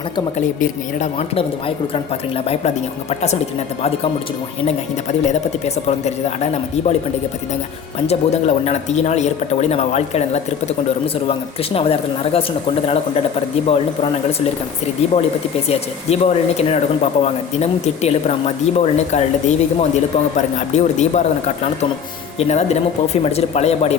வணக்க மக்களை எப்படி இருக்குங்க? என்னடா வாண்டட வந்து வாய் கொடுக்குறான்னு பார்க்குறீங்களா பயப்படாதீங்க. உங்கள் பட்டாசு வெடிக்கிற நேரத்தை பாதிக்காம முடிச்சிடுவோம். என்னங்க இந்த பதிவில் எதை பற்றி பேச போகிறோம்னு தெரிஞ்சது? ஆனால் நம்ம தீபாவளி பண்டிகை பற்றி தாங்க. பஞ்சபூதங்களை ஒன்றான தீயினால் ஏற்பட்ட ஒளி நம்ம வாழ்க்கையில நல்லா திருப்பத்தை கொண்டு வரும்னு சொல்லுவாங்க. கிருஷ்ண அவதாரத்தில் நரகாசுரனை கொண்டதுனால கொண்டாடப்படுற தீபாவளின்னு புராணங்கள் சொல்லியிருக்காங்க. சரி தீபாவளி பற்றி பேசியாச்சு. தீபாவளி அன்னைக்கு என்ன நடக்கும்னு பார்ப்பாங்க தினமும் திட்டி எழுப்புற தீபாவளி காலையில் தெய்வீகமாக வந்து எழுப்புவாங்க பாருங்க. அப்படியே ஒரு தீபாராதனை காட்டலாம்னு தோணும். என்னதான் தினமும் பர்ஃப்யூம் அடிச்சுட்டு பழைய பாடியை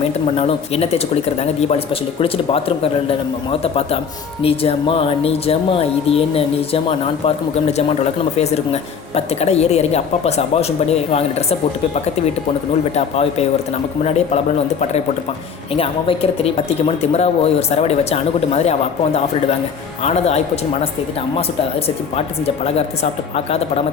மெயின்டைன் பண்ணாலும் என்ன தேய்ச்சி குளிக்கிறதாங்க தீபாவளி ஸ்பெஷல் குளிச்சுட்டு பாத்ரூம் கரண்ட நம்ம முகத்தை பார்த்தா நிஜமா நிஜமா இது என்ன நிஜமா? நான் பார்க்கும் முகம் நிஜமான அளவுக்கு நம்ம ஃபேஸ் இருக்குங்க. பத்து கடை ஏறி இறங்கி அப்பா அப்பா சபாஷம் பண்ணி வாங்கின ட்ரெஸ்ஸை போட்டு போய் பக்கத்து வீட்டு பொண்ணுக்கு நூல் விட்டா பாவி போய் ஒருத்தர் நமக்கு முன்னாடியே பலபலன் வந்து பட்டறை போட்டிருப்பான். எங்கள் அவன் வைக்கிற தெரிய பத்திக்குமோன்னு திமிரா ஒரு சரவடி வச்சு அணுகுட்டு மாதிரி அவள் அப்பா வந்து ஆஃபர் இடுவாங்க. ஆனது ஆய்ப்போச்சுன்னு மனசு தேத்திட்டு அம்மா சுட்ட அரிசத்தி பாட்டு செஞ்ச பலகாரத்தை சாப்பிட்டு பார்க்காத படமா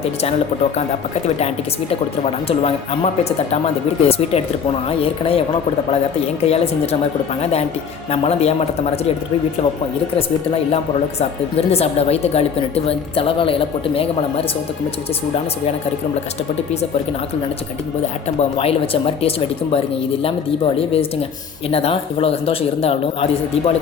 தேடி சேனலில் போட்டு உட்காந்து பக்கத்து வீட்டு ஆண்டிக்கு ஸ்வீட்டை கொடுத்துருவாடான்னு சொல்லுவாங்க. அம்மா பேச்சை தட்டாமல் அந்த வீட்டுக்கு ஸ்வீட்டை எடுத்துகிட்டு போனால் ஏற்கனவே எவனோ கொடுத்த பலகாரத்தை என் கையால் செஞ்சுட்ட மாதிரி கொடுப்பாங்க அந்த ஆண்டி நம்மளாம் அந்த ஏமாற்றத்தை மறைச்சிட்டு எடுத்துகிட்டு போய் வீட்டில் வைப்போம். இருக்கிற ஸ்வீட்டெல்லாம் இல்லாமல் போகிற அளவுக்கு சாப்பிட்டு விருந்து சாப்பிட வயிற்று காலி பண்ணிட்டு வந்து தலைவாழை இலை போட்டு மேகமலை மாதிரி சோத்தை குமிச்சு வச்சு சூடான சுவையான கறிக்குழம்புல கஷ்டப்பட்டு பீஸை பொறுக்கி நாக்கில் நினச்சி கட்டிக்கும் போது ஆட்டம் பாம் வாயில் வச்ச மாதிரி டேஸ்ட் வெடிக்கும் பாருங்க. இது இல்லாமல் தீபாவளியே வேஸ்ட்டுங்க என்னதான் இவ்வளோ சந்தோஷம் இருந்தாலும் அது தீபாவளி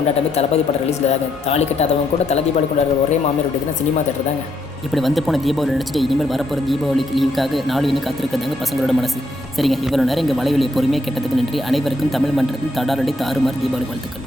கொண்டாட்டமே தளபதி படம் ரிலீஸில் தாங்க. தாலி கட்டாதவங்க கூட தலை தீபாவளி கொண்டாடுற ஒரே மாமியார் வீட்டுக்கு தான் சினிமா தேட்டர் தாங்க. இப்படி வந்து போன தீபாவளி நினச்சிட்டு இனிமேல் வரப்போகிற தீபாவளிக்கு லீவுக்காக நாலு இன்னும் காத்திருக்கிறதாங்க பசங்களோட மனசு. சரிங்க இவ்வளோ நேரம் இங்கே வலைவெளியை பொறுமையாக கெட்டதுக்கு நன்றி. அனைவருக்கும் தமிழ் மன்றத்தின் தடாரடி தாறுமாறு தீபாவளி வாழ்த்துக்கள்.